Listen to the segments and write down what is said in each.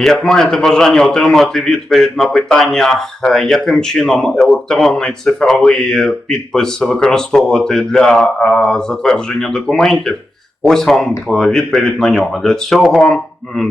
Як маєте бажання отримати відповідь на питання, е, яким чином електронний цифровий підпис використовувати для е, затвердження документів, ось вам е, відповідь на нього. Для цього,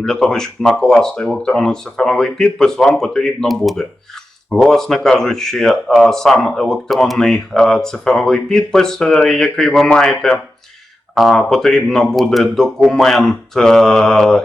для того, щоб накласти електронний цифровий підпис, вам потрібно буде, власне кажучи, сам електронний цифровий підпис, який ви маєте. Потрібно буде документ, е,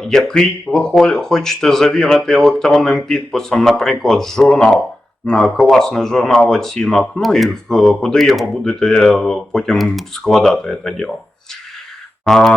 який ви хочете завірити електронним підписом, наприклад, журнал, е, класний журнал оцінок, ну і куди його будете е, потім складати це діло.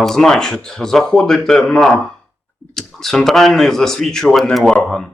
Значить, заходите на центральний засвідчувальний орган.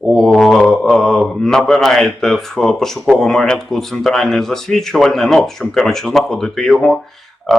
О, е, набираєте в пошуковому рядку центральний засвідчувальний, ну, в общем, коротше, знаходите його. Е,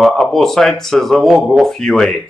або сайт CZO.gov.ua.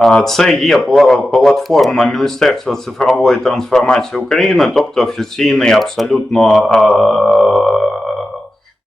Е, Це є платформа Міністерства цифрової трансформації України, тобто офіційний, абсолютно е,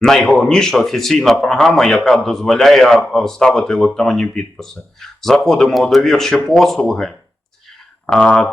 найголовніша офіційна програма, яка дозволяє ставити електронні підписи. Заходимо у довірчі послуги.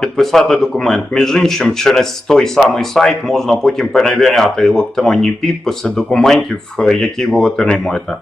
Підписати документ. Між іншим, через той самий сайт можна потім перевіряти електронні підписи документів, е, які ви отримуєте.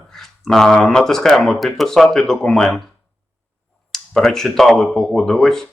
Натискаємо підписати документ. Перечитали, погодились.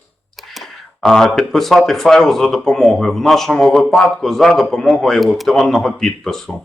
Підписати файл за допомогою. В нашому випадку за допомогою електронного підпису.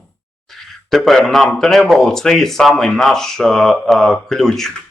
Тепер нам треба оцей самий наш е, е, ключ.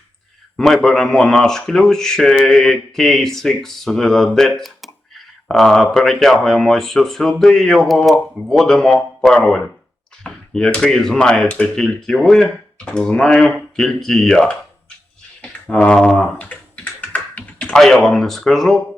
Ми беремо наш ключ е, K6DET, е, перетягуємо сюди його, вводимо пароль, який знаєте тільки ви, знаю тільки я. А, я вам не скажу.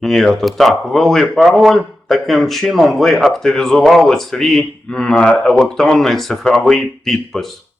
І ото, так, ввели пароль. Таким чином ви активізували свій електронний цифровий підпис.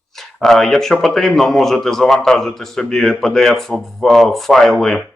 Е, Якщо потрібно, можете завантажити собі PDF в файли,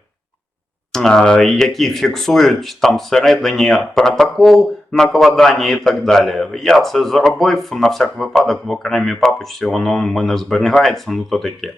е, які фіксують там всередині протокол накладання і так далі. Я це зробив на всяк випадок в окремій папочці, воно в мене зберігається, ну то таке.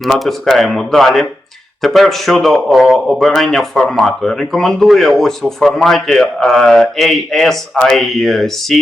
Натискаємо далі. Тепер щодо о, обирання формату. Рекомендую ось у форматі е, ASIC-E.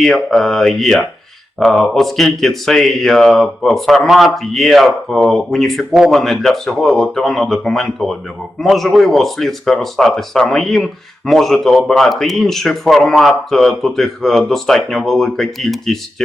Е, Оскільки цей е, формат є е, уніфікований для всього електронного документообігу. Можливо, слід скористатися саме їм. Можете обрати інший формат. Тут їх достатньо велика кількість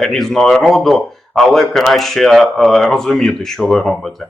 різного роду, але краще розуміти, що ви робите.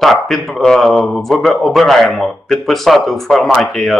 Так, під, обираємо підписати у форматі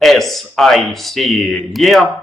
ASIC-E.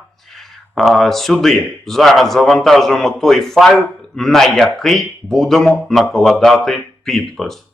Сюди зараз завантажуємо той файл, на який будемо накладати підпис.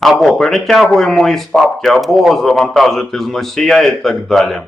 Або перетягуємо із папки, або завантажити з носія і так далі.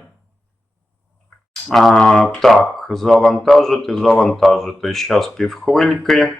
А, так, завантажити, завантажити. Зараз півхвильки.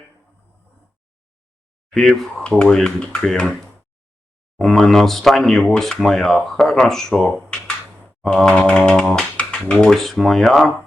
Півхвильки. У мене останній ось моя. Хорошо. А, ось моя.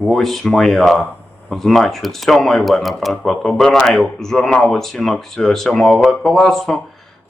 Ось моя. Значить, 7 В, наприклад, обираю журнал оцінок 7 В класу,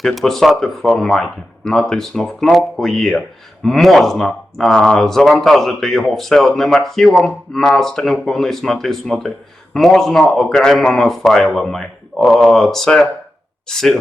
підписати в форматі. Натиснув кнопку Є. Можна а, завантажити його все одним архівом на стрілку вниз натиснути. Можна окремими файлами. Це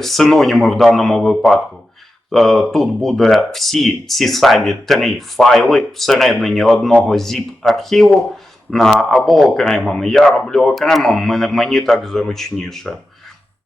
синоніми в даному випадку. Е, Тут буде всі ці самі три файли всередині одного zip архіву або окремими. Я роблю окремо, мене- мені так зручніше.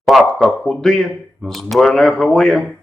Папка куди зберегли.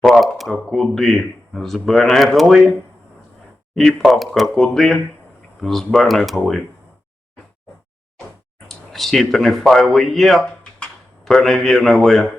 Папка куди зберегли. І папка куди зберегли. Всі три файли є. Перевірили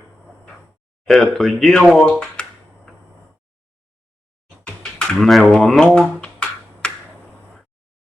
це діло. Не воно.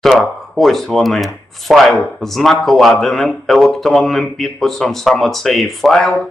Так, ось вони. Файл з накладеним електронним підписом. Саме цей файл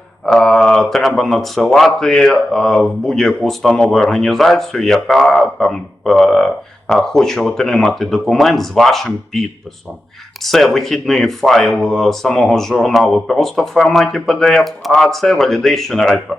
треба надсилати е, в будь-яку установу організацію, яка там е, е, хоче отримати документ з вашим підписом. Це вихідний файл е, самого журналу просто в форматі PDF, а це Validation Report.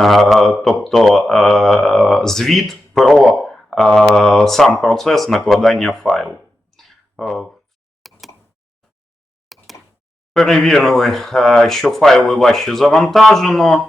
Е, Тобто е, звіт про е, сам процес накладання файлу. Перевірили, е, що файли ваші завантажено.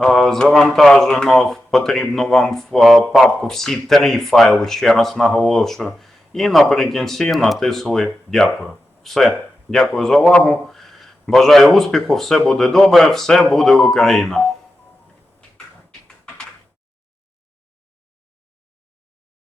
Е, Завантажено потрібно вам в е, папку всі три файли, ще раз наголошую. І наприкінці натисли дякую. Все, дякую за увагу. Бажаю успіху, все буде добре, все буде Україна.